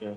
Ja.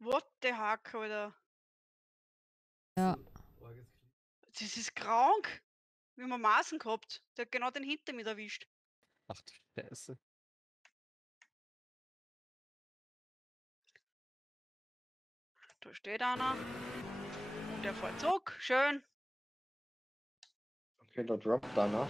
What the heck, Alter? Ja. Das ist krank. Wir haben einen Maßen gehabt. Der hat genau den hinter mir erwischt. Ach du Scheiße. Da steht einer. Und der fährt zurück. Schön. Okay, da droppt einer.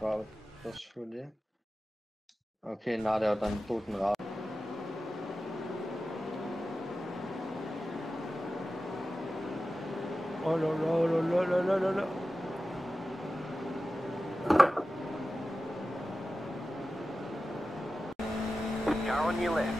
War das schon dir? Okay, na, der hat einen toten Rad. Oh, lo, lo, lo, lo, lo, lo, lo, lo. Car on your left.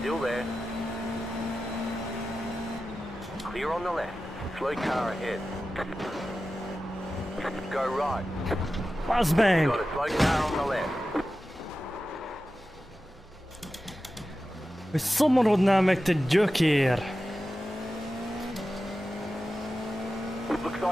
Still there. Clear on the left. Slow car ahead. Go right. Buzzbang! Got a slow car on the left. hogy szomorodnál meg, te gyökér! Looks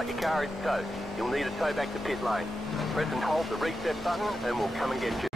like your car is towed. You'll need a tow back to pit lane. Press and hold the reset button and we'll come and get you.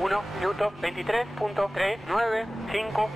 Uno minuto 23.395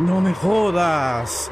No me jodas.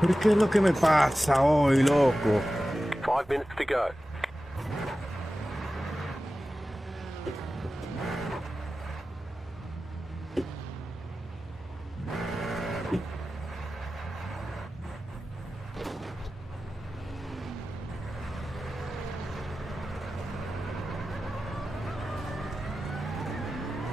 ¿Pero qué es lo que me pasa hoy, loco? Five minutes to go.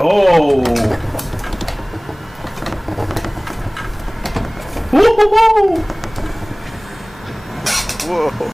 Oh! Woo-hoo-hoo! Whoa.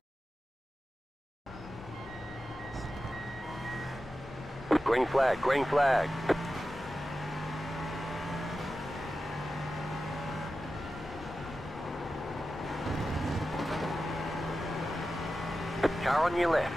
Green flag, green flag. Car on your left.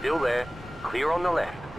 Still there. Clear on the left.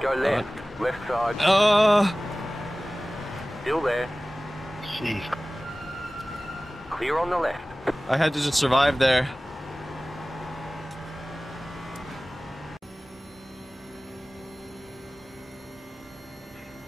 Go left. Left side. Uh, Still there. Jeez. Clear on the left. I had to just survive there.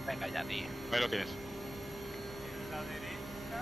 Venga ya, tío. Ahí lo tienes. La derecha.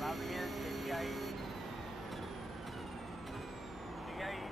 Va bien. Sigue ahí, sigue ahí.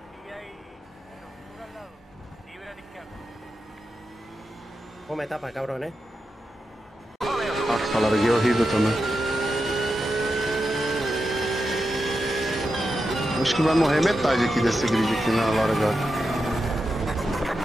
¿Cómo me tapa, cabrón, eh? Aksalar que horrível também. Acho que vai morrer metade aqui desse grid aqui na largada.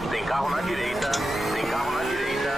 Tem carro na direita. Tem carro na direita.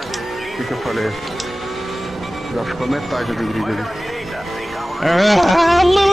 O que, que eu falei? Já ficou metade do grid ali. Na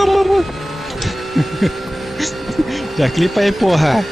Já clipa aí, porra.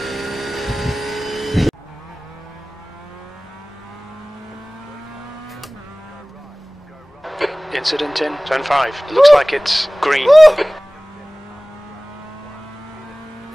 Incident in zone 5. Looks like it's green.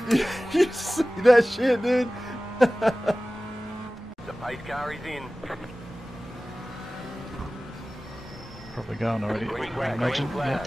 you see that shit, dude? The pace car is in. Probably going already. Green flag, imagine. green Yeah.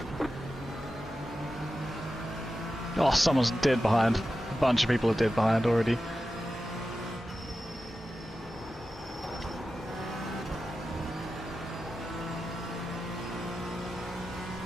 Oh, someone's dead behind. A bunch of people are dead behind already.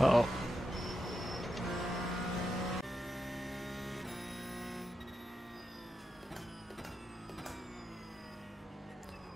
Uh oh.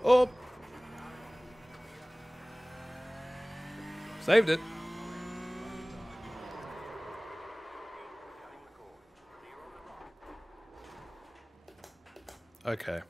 Oh! Saved it. Okay.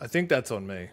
I think that's on me.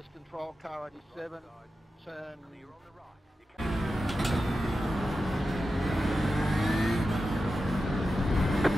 Race control, car 87, turn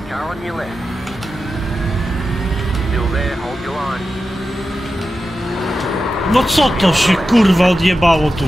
Car on your left. Still there. Hold your line. No co to się kurwa odjebało tu?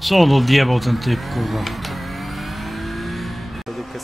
Só odjebał ten typ, kurwa.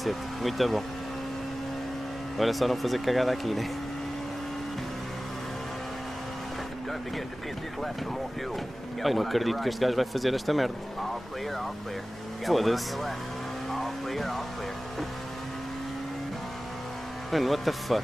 cacete. Muito bom. Agora é só não fazer cagada aqui, né? Ai, não acredito que este gajo vai fazer esta merda. Foda-se. Man, what the fuck?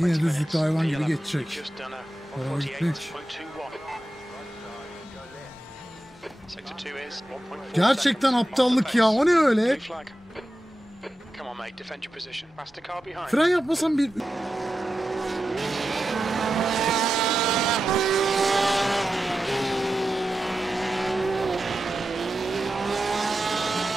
Yeah, this is the guy I wanted to get checked. Bitch. Gerçekten aptallık ya. O ne öyle? Fren yapmasam bir...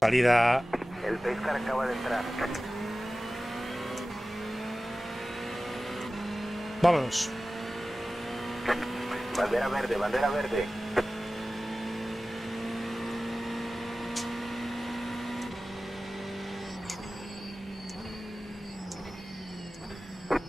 Salida. El Pescar acaba de entrar. Vámonos. Bandera verde, bandera verde.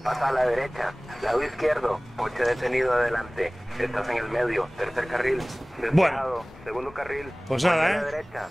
Pasa a la derecha, lado izquierdo, coche detenido adelante. Estás en el medio, tercer carril, despejado, segundo carril. Pues a la ¿eh? derecha.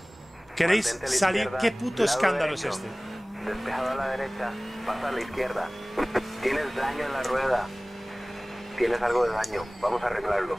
¿Queréis la salir? ¿Qué puto escándalo es este? Despejado a la derecha, pasa a la izquierda. Tienes daño en la rueda. Tienes algo de daño, vamos a arreglarlo.